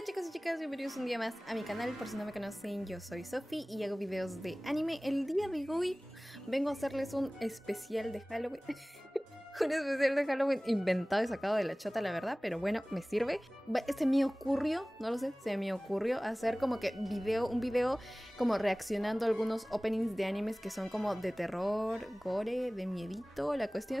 Hola chicos y chicas, bienvenidos un día más a mi canal. Por si no me conocen, yo soy Sofi y hago videos de anime. El día de hoy vengo a hacerles un especial de Halloween. un especial de Halloween inventado y sacado de la chota, la verdad, pero bueno, me sirve. Este me ocurrió, no lo sé, se me ocurrió hacer como que video, un video como reaccionando a algunos openings de animes que son como de terror, gore, de miedito. La cuestión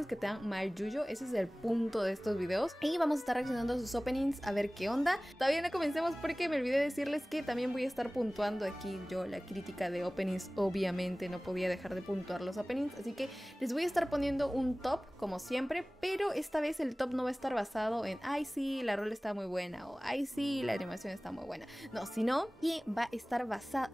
es que te dan mal yuyo, ese es el punto de estos videos. Y vamos a estar reaccionando a sus openings a ver qué onda. Todavía no comencemos porque me olvidé decirles que también voy a estar puntuando aquí yo la crítica de openings. Obviamente no podía dejar de puntuar los openings, así que les voy a estar poniendo un top como siempre, pero esta vez el top no va a estar basado en, ay sí, la rol está muy buena o ay sí, la animación está muy buena. No, sino que va a estar basado,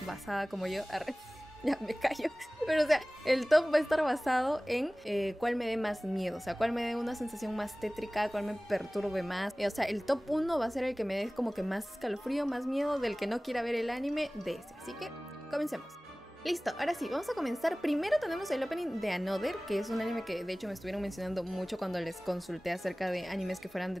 basada como yo, ya me callo. Pero o sea, el top va a estar basado en eh, cuál me dé más miedo, o sea, cuál me dé una sensación más tétrica, cuál me perturbe más. o sea, el top 1 va a ser el que me dé como que más escalofrío, más miedo, del que no quiera ver el anime, de ese. Así que, comencemos. Listo, ahora sí, vamos a comenzar. Primero tenemos el opening de Another, que es un anime que de hecho me estuvieron mencionando mucho cuando les consulté acerca de animes que fueran de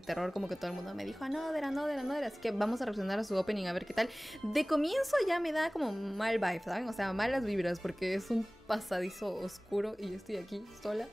terror, como que todo el mundo me dijo Another, Another, Another, así que vamos a reaccionar a su opening a ver qué tal. De comienzo ya me da como mal vibe, ¿saben? O sea, malas vibras porque es un pasadizo oscuro y yo estoy aquí sola.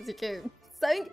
Así que, ¿saben?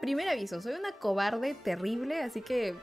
Primer aviso, soy una cobarde terrible, así que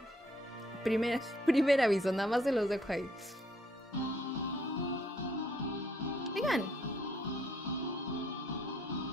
primer, primer aviso, nada más se los dejo ahí.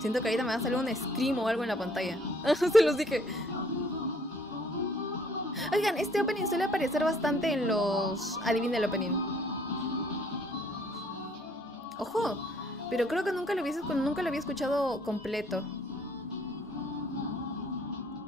Siento que ahorita me va a salir un scream o algo en la pantalla. Se los dije. Oigan, este opening suele aparecer bastante en los... Adivina el opening. Ojo, pero creo que nunca lo, nunca lo había escuchado completo.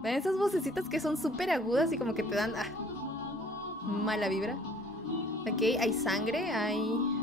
¿Ven esas vocecitas que son súper agudas y como que te dan... Ah, mala vibra. Ok, hay sangre, hay...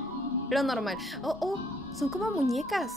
Lo normal. Oh, oh, son como muñecas.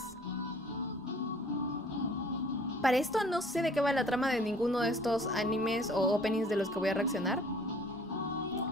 Para esto no sé de qué va la trama de ninguno de estos animes o openings de los que voy a reaccionar.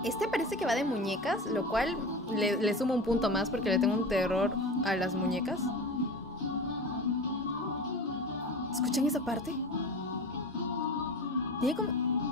Este parece que va de muñecas, lo cual le, sumo un punto más porque le tengo un terror a las muñecas. ¿Escuchan esa parte? Tiene como...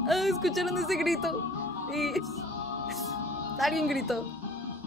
Ah, ¿Escucharon ese grito? Y... Alguien gritó.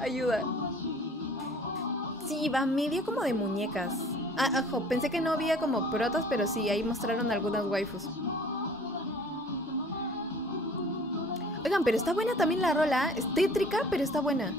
Ayuda. Sí, va medio como de muñecas. Ah, ojo, pensé que no había como protas, pero sí, ahí mostraron algunas waifus. Oigan, pero está buena también la rola. Es tétrica, pero está buena.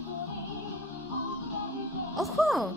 ¡Ojo!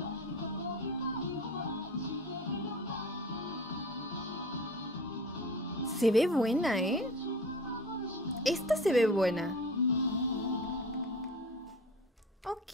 Se ve buena, ¿eh? Esta se ve buena. Ok,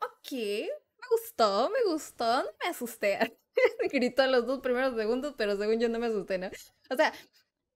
ok me gustó, me gustó, no me asusté. Gritó los dos primeros segundos, pero según yo no me asusté, ¿no? O sea,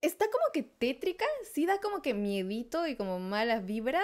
está como que tétrica, sí da como que miedito y como mala vibra.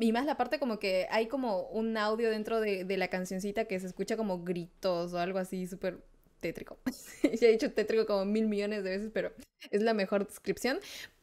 Y más la parte como que hay como un audio dentro de, de la cancioncita que se escucha como gritos o algo así súper tétrico. ya he dicho tétrico como mil millones de veces, pero es la mejor descripción.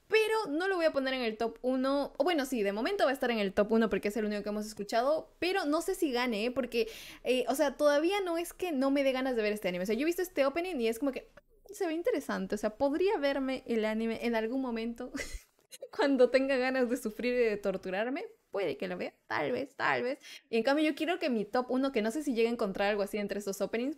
Pero no lo voy a poner en el top 1. O bueno, sí, de momento va a estar en el top 1 porque es el único que hemos escuchado. Pero no sé si gane, ¿eh? porque, eh, o sea, todavía no es que no me dé ganas de ver este anime. O sea, yo he visto este opening y es como que se ve interesante. O sea, podría verme el anime en algún momento cuando tenga ganas de sufrir y de torturarme puede que lo vea, tal vez, tal vez. Y en cambio yo quiero que mi top 1, que no sé si llegue a encontrar algo así entre estos openings,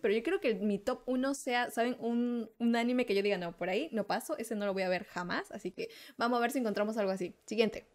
pero yo quiero que mi top 1 sea, ¿saben? Un, un anime que yo diga, no, por ahí no paso, ese no lo voy a ver jamás, así que vamos a ver si encontramos algo así. Siguiente.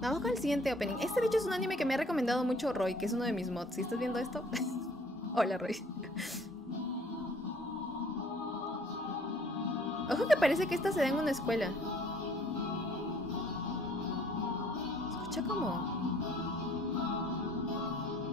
Vamos con el siguiente opening. Este bicho es un anime que me ha recomendado mucho Roy, que es uno de mis mods. ¿Si estás viendo esto? Hola Roy. Ojo que parece que esta se da en una escuela. Escucha como...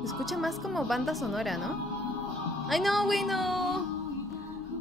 Se escucha más como banda sonora, ¿no? ¡Ay, no, güey, no!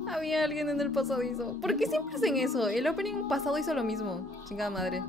Había alguien en el pasadizo. ¿Por qué siempre hacen eso? El opening pasado hizo lo mismo. Chingada madre.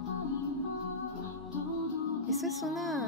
¿Eso es una...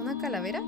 una calavera?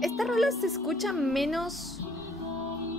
Esta rola se escucha menos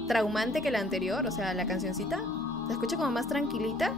traumante que la anterior, o sea, la cancioncita. Se escucha como más tranquilita.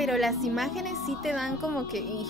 Pero las imágenes sí te dan como que...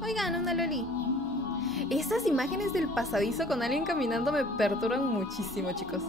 Oigan, una loli. Esas imágenes del pasadizo con alguien caminando me perturban muchísimo, chicos.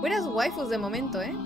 Buenas waifus de momento, ¿eh?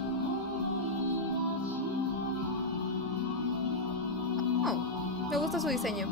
Oh, me gusta su diseño.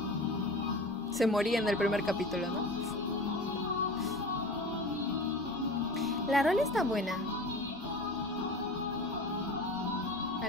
Se moría en el primer capítulo, ¿no? La rola está buena.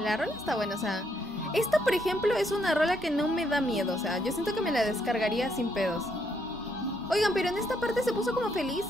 La rola está buena, o sea... Esta, por ejemplo, es una rola que no me da miedo, o sea, yo siento que me la descargaría sin pedos. Oigan, pero en esta parte se puso como feliz.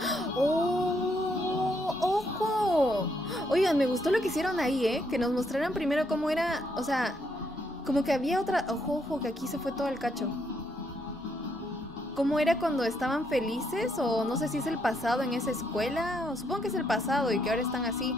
¡Oh! ¡Ojo! Oigan, me gustó lo que hicieron ahí, ¿eh? Que nos mostraran primero cómo era, o sea, como que había otra... Ojo, ojo, que aquí se fue todo el cacho. ¿Cómo era cuando estaban felices? O no sé si es el pasado en esa escuela. O supongo que es el pasado y que ahora están así.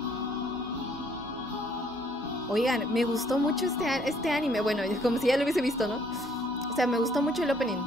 Oigan, me gustó mucho este, este anime. Bueno, como si ya lo hubiese visto, ¿no? O sea, me gustó mucho el opening.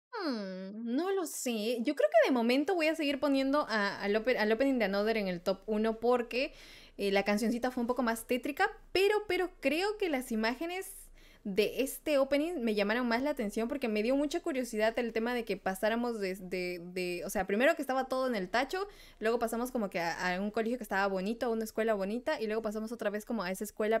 Hmm, no lo sé. Yo creo que de momento voy a seguir poniendo al, opening de Another en el top 1 porque eh, la cancioncita fue un poco más tétrica, pero, pero creo que las imágenes de este opening me llamaron más la atención porque me dio mucha curiosidad el tema de que pasáramos de, de, o sea, primero que estaba todo en el tacho, luego pasamos como que a, un colegio que estaba bonito, a una escuela bonita, y luego pasamos otra vez como a esa escuela,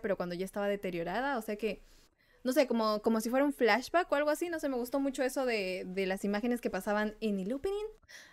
pero cuando ya estaba deteriorada, o sea que, no sé, como, como si fuera un flashback o algo así, no sé, me gustó mucho eso de, de las imágenes que pasaban en el opening,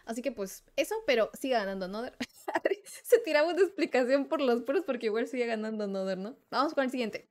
así que pues eso, pero sigue ganando Nother. Se tiraba una explicación por los puros porque igual sigue ganando Nother, ¿no? Vamos con el siguiente.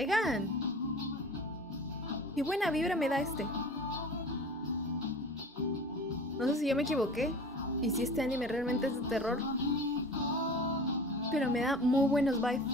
Oigan. Qué buena vibra me da este. No sé si yo me equivoqué. Y si este anime realmente es de terror. Pero me da muy buenos vibes.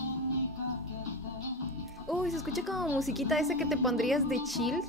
Uy, se escucha como musiquita esa que te pondrías de chill.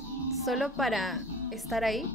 Solo para estar ahí.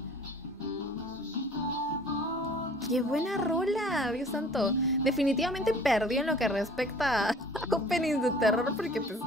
¡Qué buena rola! Dios santo. Definitivamente perdió en lo que respecta a openings de terror porque pues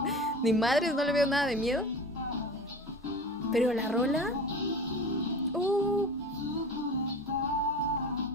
ni madres no le veo nada de miedo. Pero la rola... Uh,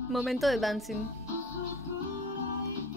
momento de dancing.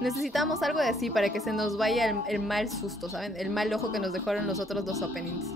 Necesitamos algo de así para que se nos vaya el, el, mal susto, ¿saben? El mal ojo que nos dejaron los otros dos openings.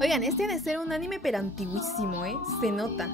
Oigan, este debe ser un anime pero antiguísimo, ¿eh? Se nota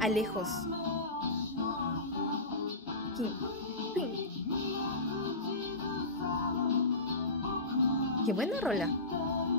a lejos. Qué buena rola.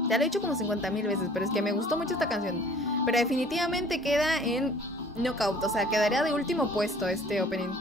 Ya lo he dicho como 50 mil veces, pero es que me gustó mucho esta canción. Pero definitivamente queda en knockout, o sea, quedaría de último puesto este opening.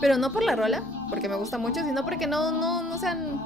Pero no por la rola, porque me gusta mucho, sino porque no, no, no sean...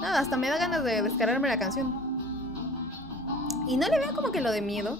Nada, hasta me da ganas de descargarme la canción. Y no le veo como que lo de miedo.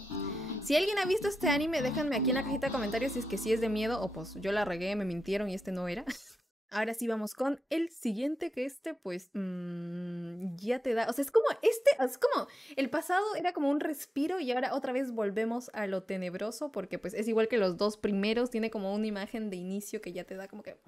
Si alguien ha visto este anime, déjenme aquí en la cajita de comentarios si es que sí es de miedo o pues yo la regué, me mintieron y este no era. Ahora sí vamos con el siguiente, que este pues mmm, ya te da, o sea, es como este, es como el pasado era como un respiro y ahora otra vez volvemos a lo tenebroso porque pues es igual que los dos primeros, tiene como una imagen de inicio que ya te da como que,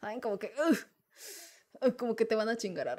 ay, como que, como que te van a chingar a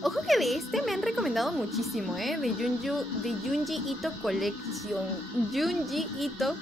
Ojo que de este me han recomendado muchísimo, ¿eh? De, de Junji Ito Collection. Junji Ito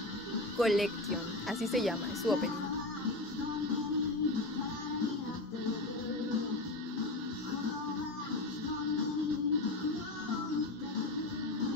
Collection. Así se llama, es su opening.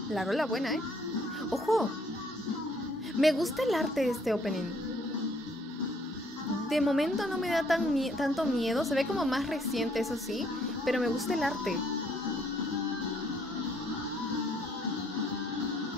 La rola buena, ¿eh? ¡Ojo! Me gusta el arte de este opening. De momento no me da tan tanto miedo. Se ve como más reciente, eso sí. Pero me gusta el arte.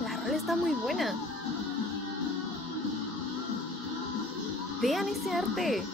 La rola está muy buena. Vean ese arte.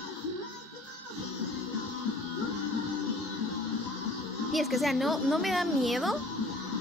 Y es que, o sea, no, no me da miedo,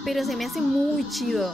pero se me hace muy chido.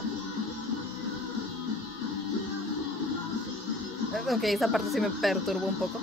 Ok, esa parte sí me perturbó un poco.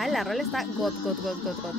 Ah, la rola está got, got, got, got, got.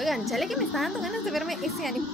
Oigan, chale que me está dando ganas de verme ese anime.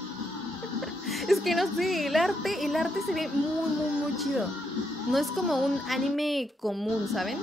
es que no sé, el arte, el arte se ve muy, muy, muy chido. No es como un anime común, ¿saben?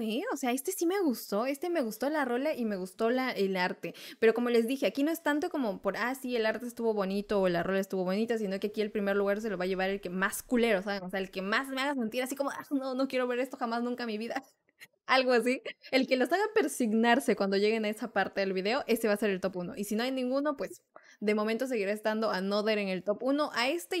¿Eh? O sea, este sí me gustó, este me gustó la rola y me gustó el arte. Pero como les dije, aquí no es tanto como por, ah, sí, el arte estuvo bonito o la rola estuvo bonita, sino que aquí el primer lugar se lo va a llevar el que más culero, ¿saben? O sea, el que más me haga sentir así como, ah, no, no quiero ver esto jamás nunca en mi vida. Algo así. El que los haga persignarse cuando lleguen a esa parte del video, ese va a ser el top 1. Y si no hay ninguno, pues de momento seguirá estando Another en el top 1. A este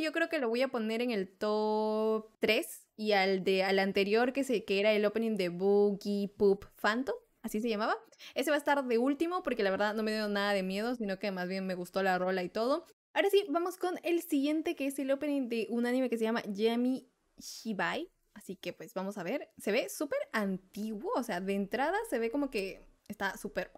yo creo que lo voy a poner en el top 3 y al de al anterior que se que era el opening de Boogie Poop Phantom, así se llamaba. Ese va a estar de último porque la verdad no me dio nada de miedo, sino que más bien me gustó la rola y todo. Ahora sí, vamos con el siguiente que es el opening de un anime que se llama Yami Shibai. Así que pues vamos a ver. Se ve súper antiguo, o sea, de entrada se ve como que está súper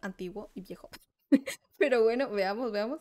antiguo y viejo. Pero bueno, veamos, veamos.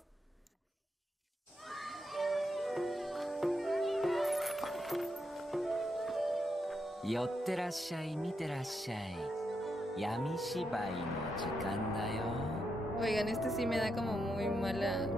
Oigan, este sí me da como muy mala.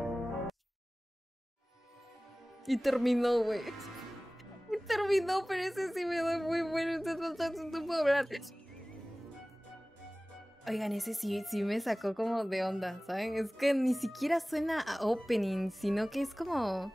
Y terminó, güey. Y terminó, pero ese sí me da muy bueno. No puedo hablar. Oigan, ese sí, sí me sacó como de onda, ¿saben? Es que ni siquiera suena a opening, sino que es como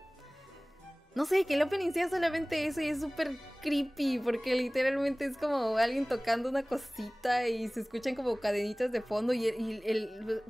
no sé, que el opening sea solamente eso y es súper creepy, porque literalmente es como alguien tocando una cosita y se escuchan como cadenitas de fondo y el...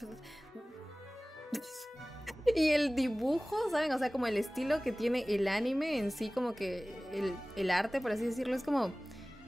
Y el, dibujo, ¿saben? O sea, como el estilo que tiene el anime en sí, como que el, el arte, por así decirlo, es como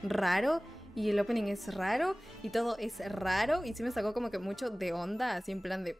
raro y el opening es raro y todo es raro y sí me sacó como que mucho de onda, así en plan de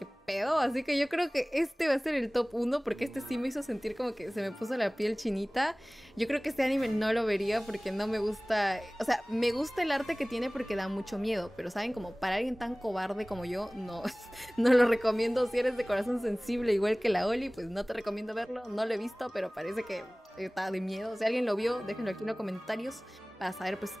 qué pedo. Así que yo creo que este va a ser el top 1 porque este sí me hizo sentir como que se me puso la piel chinita. Yo creo que este anime no lo vería porque no me gusta, o sea, me gusta el arte que tiene porque da mucho miedo, pero saben como para alguien tan cobarde como yo no no lo recomiendo si eres de corazón sensible igual que la Oli, pues no te recomiendo verlo, no lo he visto, pero parece que está de miedo. Si alguien lo vio, déjenlo aquí en los comentarios para saber pues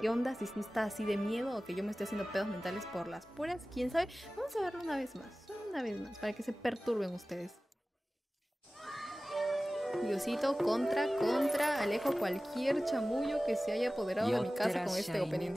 qué onda, si está así de miedo o que yo me estoy haciendo pedos mentales por las puras, quién sabe. Vamos a verlo una vez más una vez más, para que se perturben ustedes. Diosito, contra, contra, alejo cualquier chamullo que se haya apoderado de mi casa con este opening.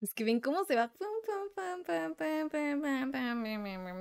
Es que ven cómo se va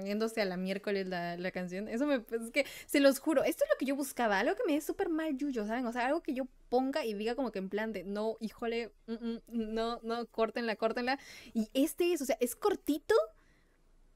yéndose a la miércoles la, la canción. Eso me es que se los juro, esto es lo que yo buscaba, algo que me dé súper mal yuyo, ¿saben? O sea, algo que yo ponga y diga como que en plan de no, híjole, no, no, córtenla, córtenla. Y este es, o sea, es cortito,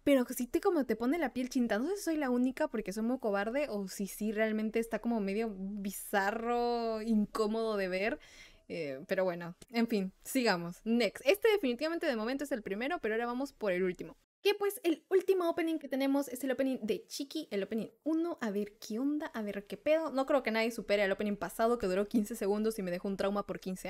pero sí te como te pone la piel chinta. No sé si soy la única porque soy muy cobarde o si sí realmente está como medio bizarro, incómodo de ver. Eh, pero bueno, en fin, sigamos. Next. Este definitivamente de momento es el primero, pero ahora vamos por el último. Que pues el último opening que tenemos es el opening de Chiki, el opening 1. A ver qué onda, a ver qué pedo. No creo que nadie supere el opening pasado que duró 15 segundos y me dejó un trauma por 15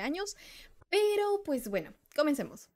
años. Pero pues bueno, comencemos.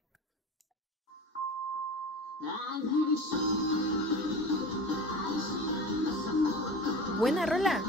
Buena rola.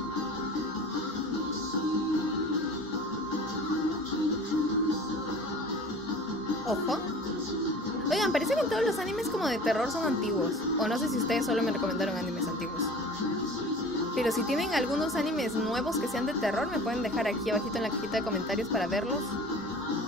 Ojo. Oigan, parece que todos los animes como de terror son antiguos. O no sé si ustedes solo me recomendaron animes antiguos. Pero si tienen algunos animes nuevos que sean de terror, me pueden dejar aquí abajito en la cajita de comentarios para verlos.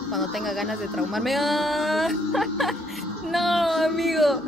Cuando tenga ganas de traumarme. ¡Ah! no, amigo.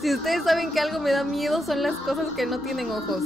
Si ustedes saben que algo me da miedo, son las cosas que no tienen ojos.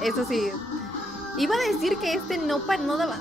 Eso sí. Iba a decir que este no, no daba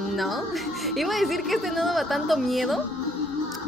no. Iba a decir que este no daba tanto miedo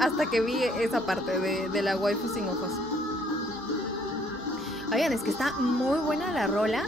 hasta que vi esa parte de, la waifu sin ojos. Oigan, es que está muy buena la rola.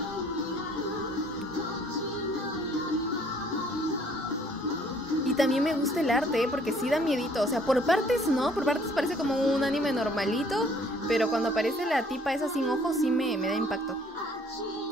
Y también me gusta el arte, porque sí da miedito. O sea, por partes no, por partes parece como un anime normalito. Pero cuando aparece la tipa esa sin ojos, sí me, me da impacto.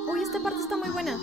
Uy, esta parte está muy buena.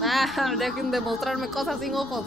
Ah, dejen de mostrarme cosas sin ojos.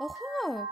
¡Ojo!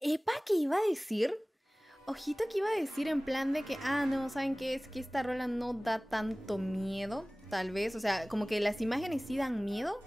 ¿Epa qué iba a decir? Ojito que iba a decir en plan de que, ah, no, ¿saben qué? Es que esta rola no da tanto miedo, tal vez. O sea, como que las imágenes sí dan miedo,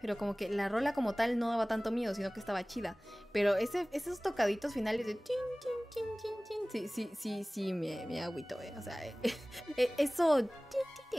pero como que la rola como tal no daba tanto miedo, sino que estaba chida. Pero ese, esos tocaditos finales de chin, chin, chin, chin, chin, sí, sí, sí, sí, me, me agüito, eh. O sea, eh, eh, eso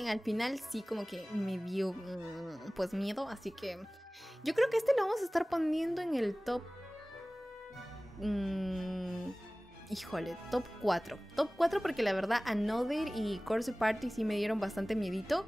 al final sí como que me dio mm, pues miedo, así que yo creo que este lo vamos a estar poniendo en el top... Mmm, híjole, top 4. Top 4 porque la verdad Another y Corso Party sí me dieron bastante miedito.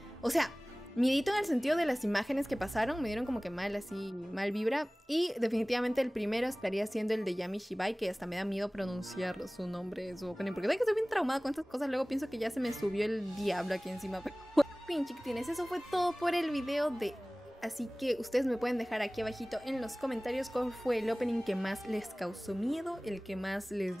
O sea, miedito en el sentido de las imágenes que pasaron, me dieron como que mal, así, mal vibra. Y definitivamente el primero estaría siendo el de Yami Shibai, que hasta me da miedo pronunciar su nombre, su opening, porque que estoy bien traumada con estas cosas, luego pienso que ya se me subió el diablo aquí encima. Pero, chiquitines, eso fue todo por el video de Así que ustedes me pueden dejar aquí abajito en los comentarios cuál fue el opening que más les causó miedo, el que más les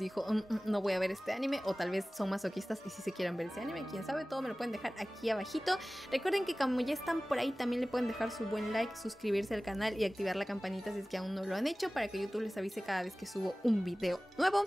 dijo mm, mm, no voy a ver este anime o tal vez son masoquistas y si se quieren ver ese anime, quién sabe, todo me lo pueden dejar aquí abajito. Recuerden que como ya están por ahí también le pueden dejar su buen like, suscribirse al canal y activar la campanita si es que aún no lo han hecho para que YouTube les avise cada vez que subo un video nuevo.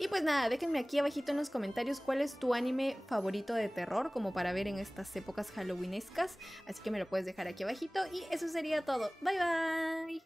Y pues nada, déjenme aquí abajito en los comentarios cuál es tu anime favorito de terror, como para ver en estas épocas halloweenescas. Así que me lo puedes dejar aquí abajito. Y eso sería todo. Bye bye.